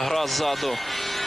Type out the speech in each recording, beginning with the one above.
гра ззаду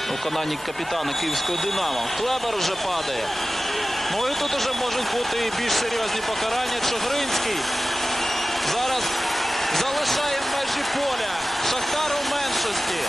у виконанні капітана Київського Динамо. Клебер вже падає. Ну і тут вже можуть бути і більш серйозні покарання. Чогринський зараз залишає межі поля. Шахтар у меншості.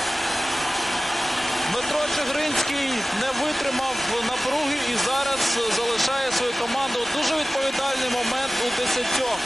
Дмитро Чигринський не витримав напруги і зараз залишає свою команду. Дуже відповідальний момент у десятьох.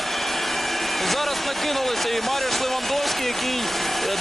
Зараз накинулися і Маріш Левандовський, який е,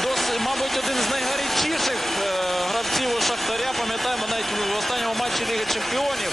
досить, мабуть, один з найгарячіших е, гравців у Шахтаря. Пам'ятаємо навіть в останньому матчі Ліги Чемпіонів.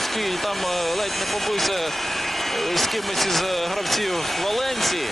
Левандовський там е, ледь не побився е, з кимось із е, гравців Валенції.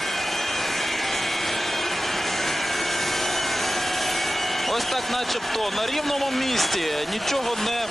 Ось так начебто на рівному місці нічого не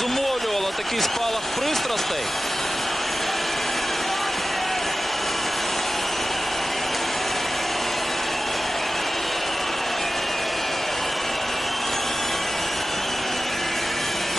зумовлювало такий спалах пристрастей.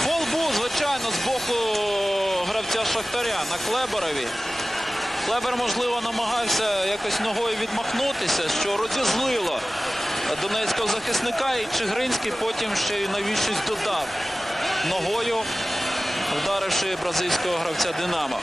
Фол був, звичайно, з боку гравця Шахтаря на Клеберові. Клебер, можливо, намагався якось ногою відмахнутися, що розізлило донецького захисника. І Чигринський потім ще й навіщось додав ногою, вдаривши бразильського гравця Динамо.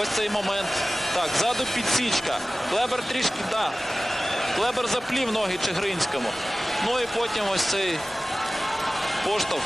Ось цей момент. Так, ззаду підсічка. Клебер трішки, да. Клебер заплів ноги Чигринському. Ну і потім ось цей поштовх.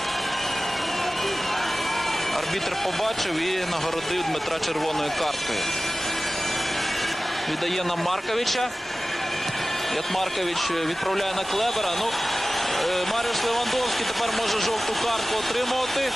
Арбітр побачив і нагородив Дмитра червоною карткою. Віддає на Марковича. Як Маркович відправляє на Клебера. Ну, е, Маріуш Левандовський тепер може жовту картку отримувати.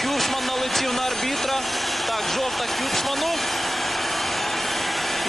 Хюшман налетів на арбітра. Так, жовта Хюшману.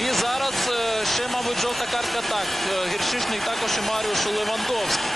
І зараз е, ще, мабуть, жовта картка так. е, Гіршишник також і Маріушу Левандовський.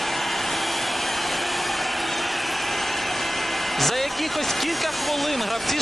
За якихось кілька хвилин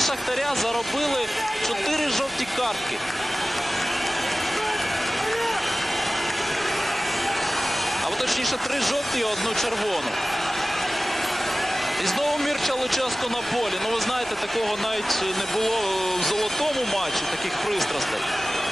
Шахтаря заробили 4 жовті картки. Або точніше три жовті і одну червону. І знову Мірча Луческо на полі. Ну ви знаєте, такого навіть не було в золотому матчі, таких пристрастей.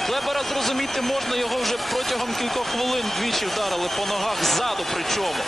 Клебера зрозуміти можна, його вже протягом кількох хвилин двічі вдарили по ногах ззаду причому.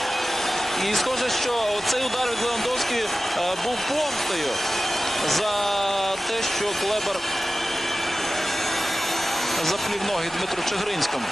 І схоже, що цей удар від Левандовський е, був помстою за те, що Клебер заплів ноги Дмитру Чигринському.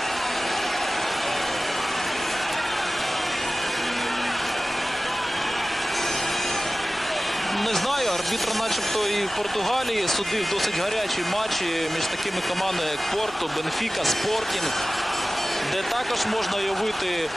Не знаю, арбітр начебто і в Португалії судив досить гарячі матчі між такими командами, як Порту, Бенфіка, Спортінг, де також можна уявити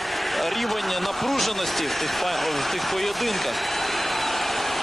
рівень напруженості в тих, в тих поєдинках.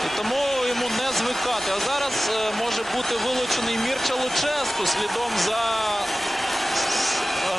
І тому йому не звикати. А зараз е, може бути вилучений Мірча Луческу слідом за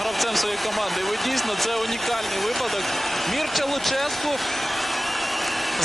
гравцем своєї команди. І дійсно це унікальний випадок. Мірча Луческу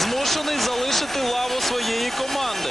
змушений залишити лаву своєї команди.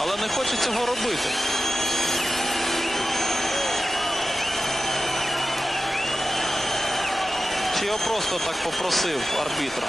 Але не хоче цього робити. Чи його просто так попросив арбітра?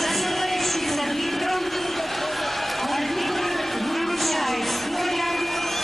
Засилаючи з арбітром, арбітр вилучає з поля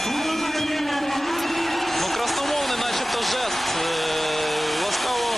головного команди Ну, красномовний, начебто, жест. Е, ласкаво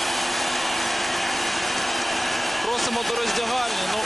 просимо до роздягальні. Ну,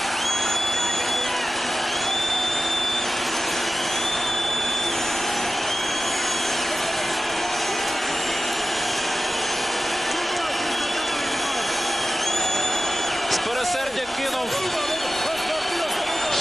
з пересердя кинув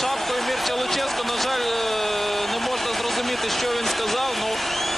шапкою Мірча Луческо. На жаль, е, не можна зрозуміти, що він сказав. Ну,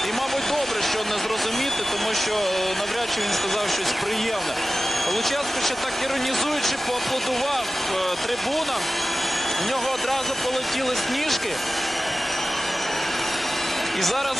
і, мабуть, добре, що не зрозуміти, тому що е, навряд чи він сказав щось приємне. Луческо ще так іронізуючи, поаплодував е, трибунам. В нього одразу полетіли сніжки. І зараз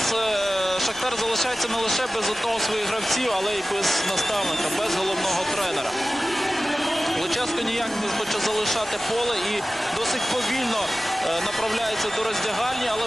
Шахтар залишається не лише без одного своїх гравців, але й без наставника, без головного тренера. Лучаско ніяк не хоче залишати поле і досить повільно е, направляється до роздягальні, але